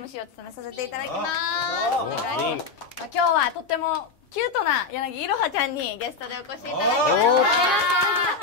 MC を務めさせていただきますお願いしまあ今日はとってもキュートな柳いろはちゃんにゲストでお越しいただきまし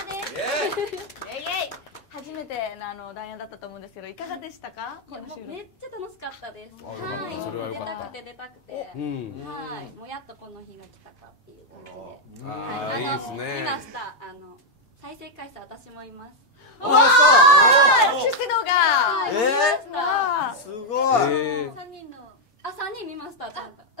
たイエイイエイ初めてのあのダイアンだったと思うんですけどいかがでしたか？めっちゃ楽しかったです。はい、出たたくて出たくて。うんはい、もうやっとこの日が来たかっていう感じで。あはい、ーいいです見ねました。あの再生回数私もいます。わあ出世動画はい、見ました。すごいえー三人の。あ、三人見ました。ちゃんと。ち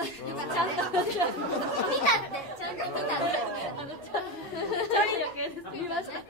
ゃんと。見たって。ちゃんと見たって。あの、ちゃん。見ました。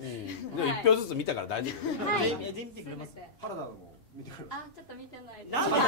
うんでも一票ずつ見たから大丈夫。はい。全員見てくれます原田も見てくれまあ、ちょっと見てない。です。なんでま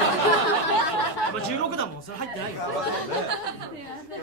あ16だもん。それ入ってないからすいません。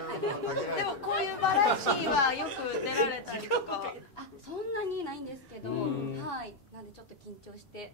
でもこういうバラエティーはよく出られたりとかあ、そんなにないんですけど、うん。はい、なんでちょっと緊張して。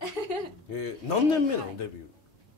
えー何年目なの？デビュー。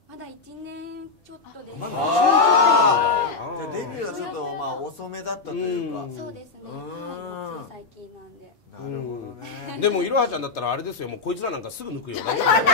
まだ一年ちょっとです。ああー。じゃあデビューはちょっとまあ遅めだったというか。うんそうですね。はい、最近なんで。なるほどね。でもいろはちゃんだったらあれですよ。もうこいつらなんかすぐ抜くよ。こいつらって。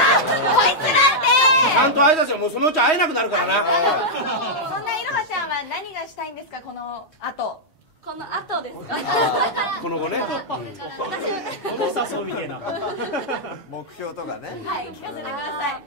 ちゃんと挨拶よもうそのうち会えなくなるからな。そんないろはちゃんは何がしたいんですか？この後。この後ですか？この後。ね。この誘うみたいな目標とかね。はい聞かせてください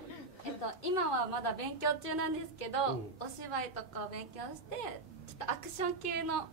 えっと今はまだ勉強中なんですけど、うんお芝居とかを勉強して、ちょっとアクション系のなんか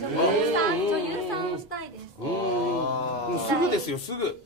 女ー。優さん女優さんをしたいです。うん。もうすぐですよすぐ。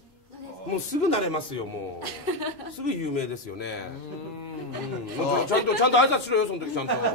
もうすぐなれますよもう。すぐ有名ですよね。うん。ちゃんとちゃんと挨拶しろよその時ちゃんと。その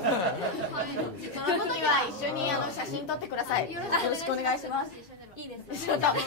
時は一緒にあの写真撮ってください。よろしくお願いします。いいですちょっと。あれ？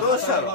どうしたの？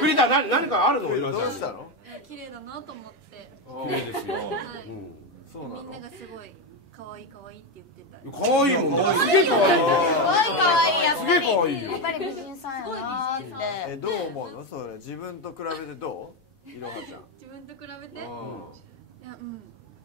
フリーダ何何かあるの？どうしたの？綺麗だなと思って。綺麗ですよ、はい。うんそうなの？みんながすごい可愛い可愛いって言ってた。可愛いもんね。すげえ可愛い。すごい可愛いやっすげえぱり可愛いよ。やっぱり美人さんやなーって。えどう思うの？それ。自分と比べてどう？いろはちゃん。自分と比べて？いやうんうん、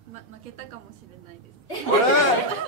ま、負けたかもしれないです。あれ？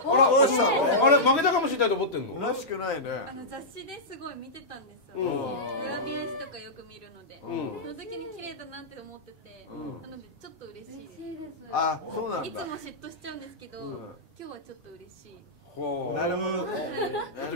どうしたのあれ負けたかもしれないと思ってんの？らしくないね。あの雑誌ですごい見てたんですよ、うん。グラビア誌とかよく見るので、うん。その時に綺麗だなって思ってて、うん。なのでちょっと嬉しいです。あそうなんだ。いつも嫉妬しちゃうんですけど、うん。今日はちょっと嬉しいほう。なるほど。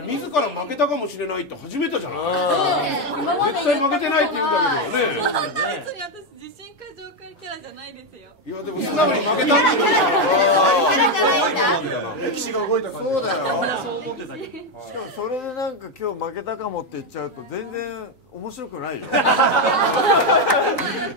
自ら負けたかもしれないって初めてじゃない？今まで絶対負けてないって言うんだけどね。そんな別に私自信過剰キャラじゃないですよ。いやでも素直に負けたって言うんだから歴史が動いた感じそうだよ。そう思ってたけどしかもそれでなんか今日負けたかもって言っちゃうと全然面白くないよ。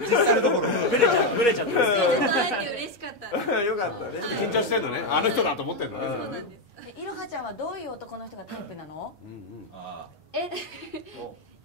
実際のところブレちゃうブレちゃって。嬉しかった。よかったね。緊張してんのね。あの人だと思ってんのね。そうなんですいろはちゃんはどういう男の人がタイプなの？うんうん。え、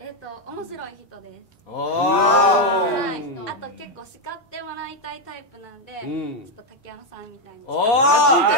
えっと面白い人です。おはい。うん。あと結構叱ってもらいたいタイプなんで、うん。ちょっと竹山さんみたいに。お幸マ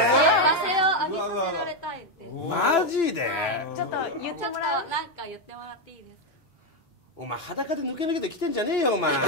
せを浴びさせられたいです。マジで？ちょっと言ってもらう？なんか言ってもらっていいですか？お前裸で抜け抜けて来てんじゃねえよお前。上着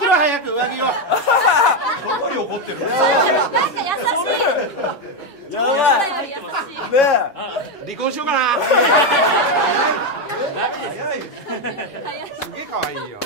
着ろ早く上着を。どこに怒ってる。のなんか優しい。や。ばい。ね離婚しようかな。早いすげえ可愛いよ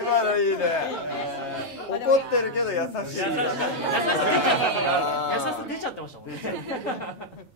今のいいね怒ってるけど優しい優しさ優しさ出ちゃってましたもんね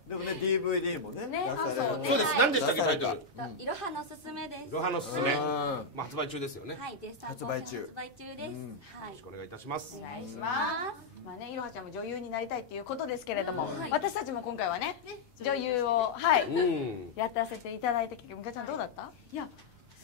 でもね DVD もねねそうねそうです何でしたっけタイトルいろはのすすめです。ロハのすすめまあ発売中ですよねはい、絶賛発売中発売中です。はいろしく。お願いいたしますお願いします。まあね、いろはちゃんも女優になりたいっていうことですけれども、はい私たちも今回はね、女優をはい、うんやってさせていただいて、結局みかちゃんどうだった？いや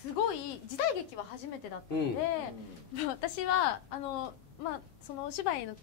すごい時代劇は初めてだったので、私はあのまあそのお芝居の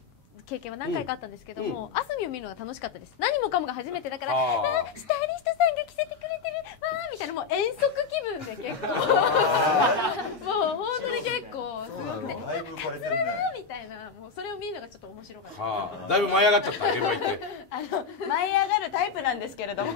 経験は何回かあったんですけども、あすみを見るのが楽しかったです。何もかもが初めてだからあ。ーあースタイリストさんが着せてくれてるわーみたいなもう遠足気分で結構。もう本当に結構すごくてだいぶ超えてるねみたいなもうそれを見るのがちょっと面白かった。はあ。だいぶ舞い上がっちゃった現場行って。あの舞い上がるタイプなんですけれども、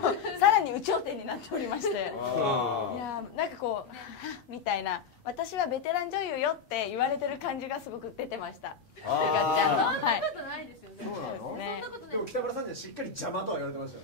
頂天になっておりまして。あいやーなんかこう みたいな。私はベテラン女優よって言われてる感じがすごく出てました。みかちゃんのはいことないですよねそうなの？ねそんなことないでも北村さんにはしっかり邪魔とは言われてまし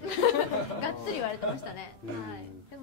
た。がっつり言われてましたね、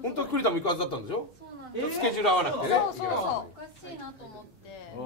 本当は栗田も行くはずだったんでしょ？スケジュール合わなくてね。そうそうそう。おかしいなと思ってう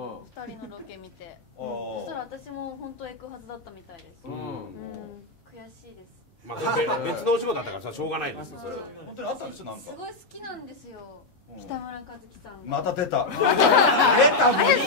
二人のロケ見て。そしたら私も本当は行くはずだったみたいです。悔しいですまあべ別のお仕事だったからさしょうがないですよそれは。本当にあったんでしょなんか。すごい好きなんですようん。北村和樹さんが。また出た。出たもういいよ。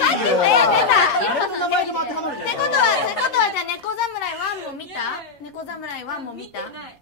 誰の名前でも当てはまるじゃないってことはってことはじゃあ猫侍ワンも見た？猫侍ワンも見た？ない。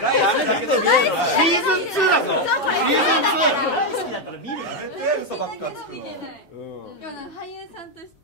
ダメだけど見えるわシーズン2だぞそうこれシーズン大好きだったら。見るよ絶対嘘ばっかつくわ見てない。うん。でもなんか俳優さんとし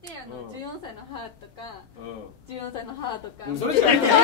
てあのうん14歳の母とかうん。14歳の母とか。2それしか言ってない。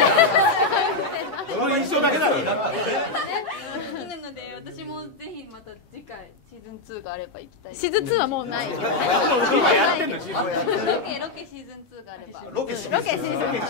その印象だけだろ好きなので私もぜひまた次回シーズン2があれば行きたい。シーズン2はもうない。今やってんの？ロケロケシーズン2があれば。ロケしロケシーズン。2ね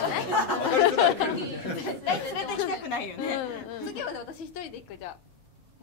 絶対連れてきたくないよね。うんうん次は私一人で行くじゃあ。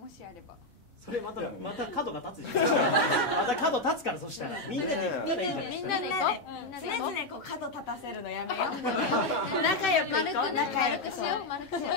もしあればそれまたまた角が立つじゃん。また角立つからそしたら。みんなでみんなでみんなで行こう。常々こう角立たせるのやめよう。仲良く行こう。仲良く丸くしよう。丸くしよ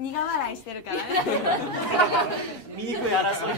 う。苦笑いしてるからね。醜い。争い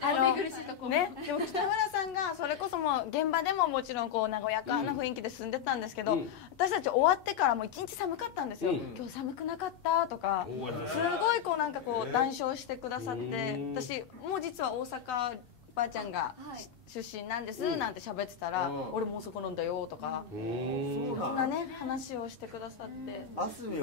あの見苦しいとこ。ね、でも北村さんがそれこそもう現場でももちろんこう和やかな雰囲気で住んでたんですけど、うん。私たち終わってからも一日寒かったんですよ、うん。今日寒くなかったとかすごいこうなんかこう談笑してくださってうん私もう実は大阪ばあちゃんがはい。出身なんですなんて喋ってたら、うん。俺もうそこなんだよとか、うーん。そんなね話をしてくださって、あすみ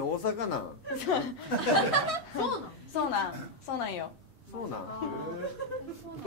大阪なん？そう。なんそうなんよ。そうなん？あ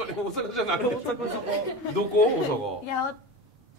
れ大阪じゃない。大阪どこ？大阪。八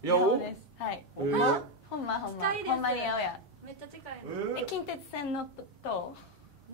八尾？尾です。はい。えーほんまほんま。ほんまに八尾や。めっちゃ近い。え近鉄線のとと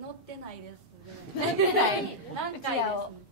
乗ってないです何回です？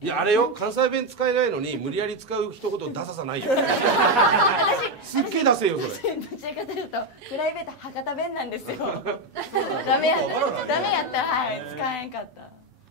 いやあれよ関西弁使えないのに無理やり使う一言ダサさないよ。すっげえ出せよそれ。どちらかというとプライベート博多弁なんですよ。ダメやダメやった。らはい使えんかった。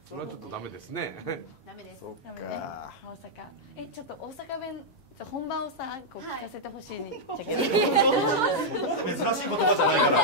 それはちょっとダメですね。ダメです。そっか。大阪。えちょっと大阪弁本番をさこう聞かせてほしいんじゃけど、珍しい言葉じゃないから。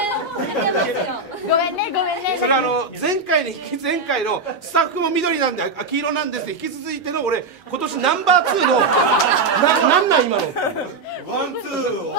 ごめんねごめんねそれあの前回に引き前回のスタッフも緑なんであ黄色なんですって引き続いての俺今年ナンバー2のななんなん今のワンツーをワ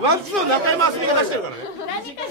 ワンツーの中山あすみが出してるからね何か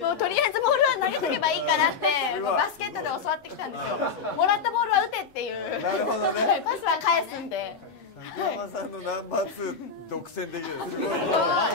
もうとりあえずボールは投げとけばいいかなってバスケットで教わってきたんですよもらったボールは打てっていうなるほどねパスは返すんで中山さんのナンバー2独占できる。すごい。すごい。あ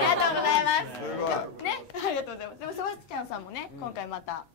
りがとうございます。すごい。ね、ありがとうございます。でもセバスチャンさんもね、今回また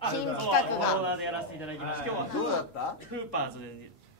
あ新企画オーが。ナーでやらせていただきました。今日はどうだった？フーパーズ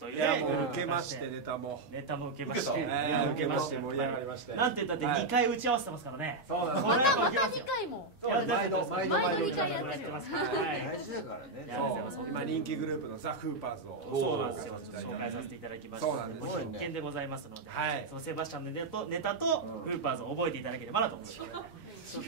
といういやもうグループ受けましてネタも。ネタも受けまして。受けたいや受けまして盛り上がりましてなんて言ったってはい。2回打ち合わせてますからね。そうなんまたまた2受けますよ回も毎度毎度毎度毎度二回やってますから。はい。大事だからねそう。今人気グループのザ・フーパーズをそうなんですよ。紹介させていただきましたそうなんですも必見でございますので、はい。そのセバスチャンのネタとネタとフーパーズを覚えていただければなと思います。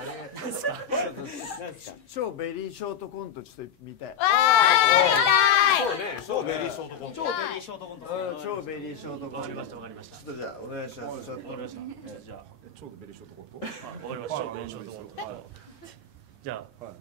あれ何ですか。超ベリーショートコントちょっと見たい。わあ、そうねそうベリーショートコント超ベリーショートコント。うん超ベリーショートコント。わかりましたわかりました。ちょっとじゃあお願いします。わかりました。じゃあちょうどベリーショートコント。あわかりました。超ベリーショートコント。じゃあ。はい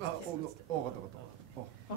あおお分かった分かった。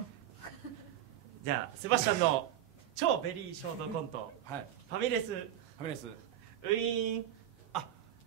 じゃあセバスチャンの超ベリーショートコント。はい。ファミレス。ファミレスウィーン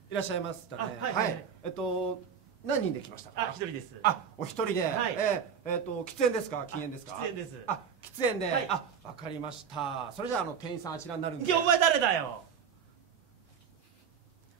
いらっしゃいましたね。あはいはい。はい。えっと何人で来ましたか？あ一人です。あお一人で、はい。えーえーと喫煙ですか？禁煙ですか？喫煙です。あ喫煙で、はい。あわかりました。それじゃああの店員さんあちらになるんで。今日お前誰だよ。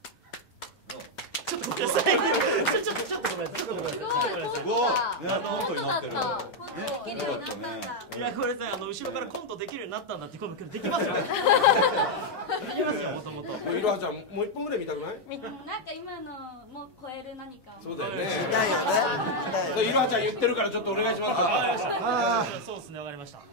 ちょっとごめんなさい。ちょちょっとちょっとごめんなさい。ちょっとごめんなさい。ごめんなさい。すごい。ねコントになってるコントできるようになったんだいやこれさあの後ろからコントできるようになったんだって今度できますよ。できますよもともと。いろはちゃんもう一本ぐらい見たくない？なんか今のも超える何か。をそうだよね。見たいよね。いろはちゃん言ってるからちょっとお願いします。わかりましたあ。そうですねわかりました。は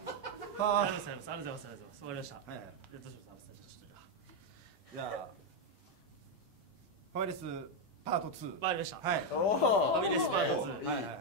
ありがとうございますありがとうございますありがとうございますわかりました。はいはいじゃあどうしじゃあじゃあファミレスパート2わかりました。フはい。ァミレスパート2。はいはいはい。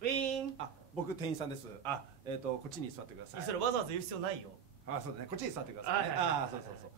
ウィーン。あ僕店員さんです。あえっ、とこっちに座ってください。それわざわざ言う必要ないよ。あそうだね。こっちに座ってくださいね、はいはいはい。あそうそうそう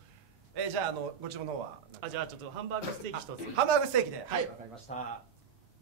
えーじゃああのご注文の方はあじゃあちょっとハンバーグステーキ一つ。ハンバーグステーキで。ははい。いわかりました。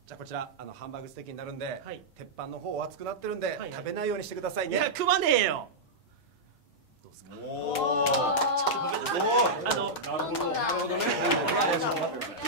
じゃあこちらあのハンバーグステーキになるんで、はい。鉄板の方熱くなってるんで、はいはい。食べないようにしてくださいね。いや食わねえよ。おおちょっとごめんなさい。あの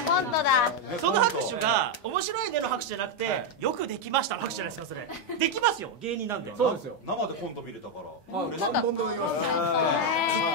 本当だ。その拍手が面白いねの拍手じゃなくて、よくできましたの拍手じゃないですかそれ。できますよ芸人なんで。そうですよ。生でコント見れたから。嬉しい何本でも言います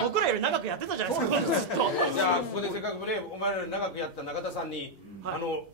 僕らより長くやってたじゃないですかずっと。じゃあここでせっかくねお前らより長くやった中田さんに、はいあの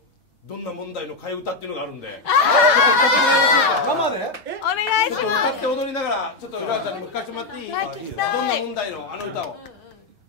どんな問題の替え歌っていうのがあるんで。生で？お願いしちょっと歌って踊りながらちょっと浦和ちゃんにも聞かせてもらっていい？どんな問題のあの歌を。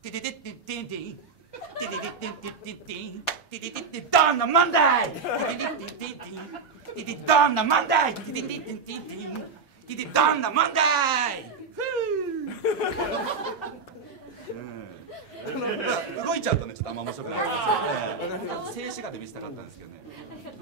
テテテテテンテンテテテテテテテンテテテテどんな問題テテテテテテンテテどんな問題テテテテテテンテテどんな問題動いちゃうとねちょっとあんま面白くないです静止画で見せたかったんですけどね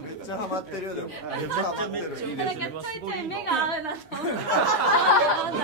めっちゃハマってるよでもめっちゃハマってるなんかちょいちょい目が合うなと思っ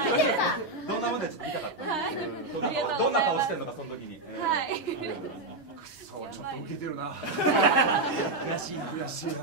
てどんなもんでちょっと見たかったどんな顔してんのかその時にはいそうちょっと受けてるな。悔しいな。悔しいな。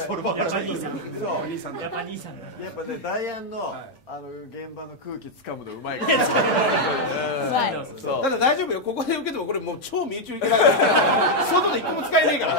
それはやっぱ兄さんそうお兄さんやっぱ兄さんだやっぱねダイアンのあの現場の空気つかむのうまいかう。まいらそう。ただ大丈夫よ。ここで受けてもこれもう 超身内受けだから外で一個も使えねえから。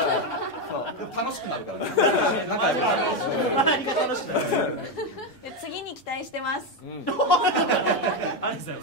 楽しくなるからね。周りが楽しくなるで次に期待してます。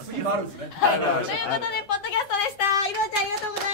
次もあるんですね。ということでポッドキャストでした。いろはちゃんありがとうございました。あ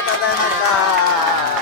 りがとうございました。